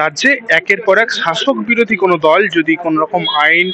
রাজ্যে একের পর এক শাসক বিরোধী কোনো দল, যদি কোনো রকম আইন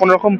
কোনো রকম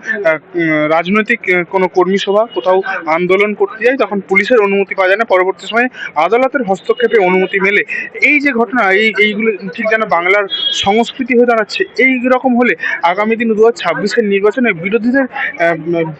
রাজনৈতিক কোনো কর্মী সভা কোথাও আন্দোলন করতে যায়, তখন পুলিশের অনুমতি পাওয়া যায় না। পরবর্তী সময়ে আদালতের হস্তক্ষেপে অনুমতি মেলে। এই যে ঘটনা, এই, এইগুলো ঠিক যেন বাংলার সংস্কৃতি হয়ে দাঁড়াচ্ছে, এই রকম হলে আগামী দিন দু হাজার ছাব্বিশের নির্বাচনে বিরোধীদের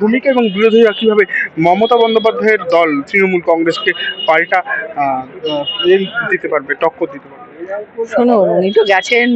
ভূমিকা এবং বিরোধীরা কীভাবে মমতা বন্দ্যোপাধ্যায়ের দল তৃণমূল কংগ্রেসকে পাল্টা দিতে পারবে, টক্কর দিতে পারবে? শুনুন উনি তো গেছেন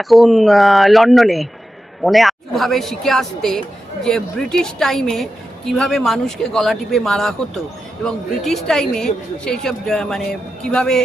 এখন লন্ডনে। উনি ভাবে শিখে আসতে যে ব্রিটিশ টাইমে কীভাবে মানুষকে গলা টিপে মারা হতো এবং ব্রিটিশ টাইমে সেই সব মানে কীভাবে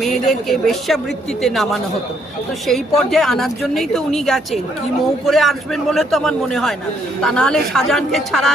মেয়েদেরকে বেশ্যাবৃত্তিতে নামানো হতো। তো সেই পর্যায়ে আনার জন্যই তো উনি গেছেন। কি মৌ করে আসবেন বলে তো আমার মনে হয় না। তা নাহলে শাহজাহানকে ছাড়া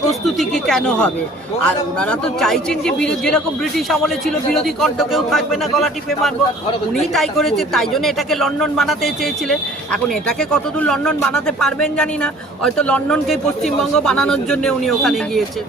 প্রস্তুতি কি কেন হবে? আর ওনারা তো চাইছেন যে বিরোধী যেরকম ব্রিটিশ আমলে ছিল, বিরোধী কণ্ঠ কেউ থাকবে না, গলা টিপে মারবো। উনি তাই করেছে, তাই জন্য এটাকে লন্ডন বানাতে চেয়েছিলেন। এখন এটাকে কতদূর লন্ডন বানাতে পারবেন জানি না। হয়তো লন্ডনকে পশ্চিমবঙ্গ বানানোর জন্য উনি ওখানে গিয়েছেন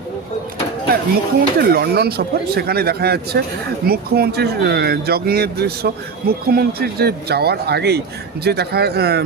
হ্যাঁ, মুখ্যমন্ত্রীর লন্ডন সফর, সেখানে দেখা যাচ্ছে মুখ্যমন্ত্রীর জগিংয়ের দৃশ্য। মুখ্যমন্ত্রীর যে যাওয়ার আগেই যে দেখা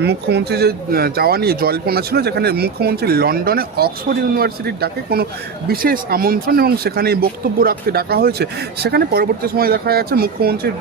মুখ্যমন্ত্রী যে যাওয়া নিয়ে জল্পনা ছিল, যেখানে মুখ্যমন্ত্রী লন্ডনে অক্সফোর্ড ইউনিভার্সিটির ডাকে কোনো বিশেষ আমন্ত্রণ এবং সেখানে বক্তব্য রাখতে ডাকা হয়েছে। সেখানে পরবর্তী সময় দেখা যাচ্ছে মুখ্যমন্ত্রীর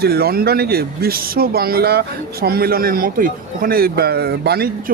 যে লন্ডনে গিয়ে বিশ্ব বাংলা সম্মেলনের মতোই ওখানে বাণিজ্য,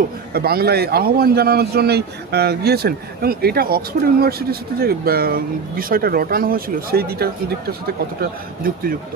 বাংলায় আহ্বান জানানোর জন্যই গিয়েছেন। এবং এটা অক্সফোর্ড ইউনিভার্সিটির সাথে যে বিষয়টা রটানো হয়েছিল, সেই দিকটা দিকটার সাথে কতটা যুক্তিযুক্ত?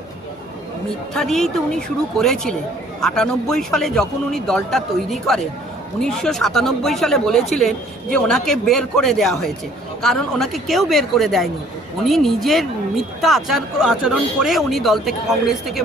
মিথ্যা দিয়েই তো উনি শুরু করেছিলেন। আটানব্বই সালে যখন উনি দলটা তৈরি করেন উনিশশো সাতানব্বই সালে বলেছিলেন যে ওনাকে বের করে দেওয়া হয়েছে। কারণ ওনাকে কেউ বের করে দেয়নি। উনি নিজের মিথ্যা আচার, আচরণ করে উনি দল থেকে, কংগ্রেস থেকে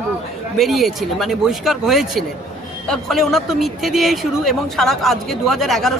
বেরিয়েছিলেন মানে বহিষ্কার হয়েছিলেন। তার ফলে ওনার তো মিথ্যে দিয়েই শুরু এবং সারা আজকে দু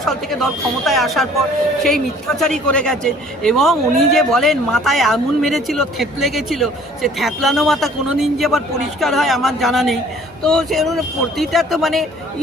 সাল থেকে দল ক্ষমতায় আসার পর সেই মিথ্যাচারই করে গেছে। এবং উনি যে বলেন, মাথায় আগুন মেরেছিল, থেতলে গেছিল, সে থ্যাতলানো মাথা কোনোদিন যে আবার পরিষ্কার হয় আমার জানা নেই। তো সে প্রতিটা তো মানে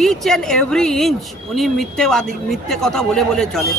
ইচ অ্যান্ড এভরি ইঞ্চ উনি মিথ্যেবাদী মিথ্যে কথা বলে বলে চলেন।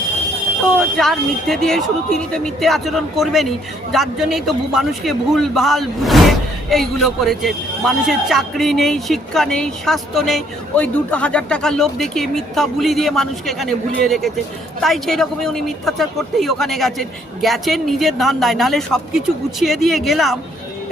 তো যার মিথ্যে দিয়ে শুরু, তিনি তো মিথ্যে আচরণ করবেনই। যার জন্যই তো মানুষকে ভুল, ভালো বুঝিয়ে এইগুলো করেছে। মানুষের চাকরি নেই, শিক্ষা নেই, স্বাস্থ্য নেই। ওই দুটো হাজার টাকার লোভ দেখিয়ে মিথ্যা বুলি দিয়ে মানুষকে এখানে ভুলিয়ে রেখেছে। তাই সেই রকমই উনি মিথ্যাচার করতেই ওখানে গেছেন। গেছেন নিজের ধান্দায়, নাহলে সব কিছু গুছিয়ে দিয়ে গেলাম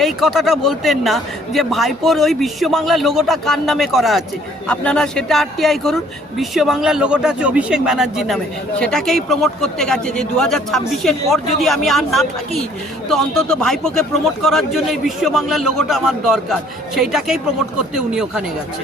এই কথাটা বলতেন না যে ভাইপোর ওই বিশ্ব বাংলার লোগোটা কার নামে করা আছে? আপনারা সেটা আরটিআই করুন বিশ্ব বাংলার লোগোটা আছে অভিষেক ব্যানার্জির নামে। সেটাকেই প্রমোট করতে গেছে যে দু হাজার ছাব্বিশের পর যদি আমি আর না থাকি তো অন্তত ভাইপোকে প্রমোট করার জন্য এই বিশ্ব বাংলার লোগোটা আমার দরকার। সেইটাকেই প্রমোট করতে উনি ওখানে গেছে।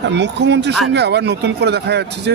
হ্যাঁ, মুখ্যমন্ত্রীর সঙ্গে আবার নতুন করে দেখা যাচ্ছে যে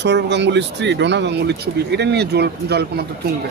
সৌরভ গাঙ্গুলির স্ত্রী ডোনা গাঙ্গুলির ছবি এটা নিয়ে জল জল্পনাতে তুঙ্গে।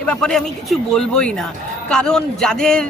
এ ব্যাপারে আমি কিছু বলবোই না। কারণ যাদের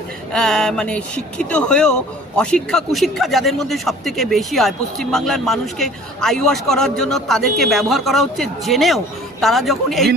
মানে শিক্ষিত হয়েও অশিক্ষা কুশিক্ষা যাদের মধ্যে সব থেকে বেশি হয় পশ্চিমবাংলার মানুষকে আইওয়াশ করার জন্য তাদেরকে ব্যবহার করা হচ্ছে জেনেও তারা যখন এই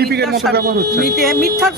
মিথ্যার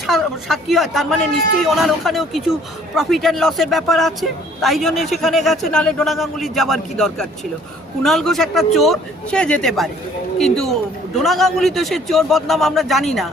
সাক্ষী হয় তার মানে নিশ্চয়ই ওনার ওখানেও কিছু প্রফিট অ্যান্ড লসের ব্যাপার আছে। তাই জন্য সেখানে গেছে নাহলে ডোনা গাঙ্গুলির যাবার কি দরকার ছিল? কুণাল ঘোষ একটা চোর সে যেতে পারে। কিন্তু ডোনা গাঙ্গুলি তো সে চোর বদনাম আমরা জানি না।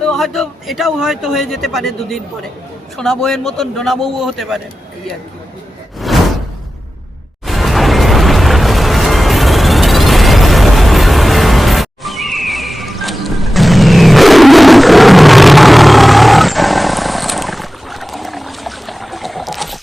তো হয়তো এটাও হয়তো হয়ে যেতে পারে দুদিন পরে। সোনা বউয়ের মতন ডোনা বউও হতে পারে। এই আর কি।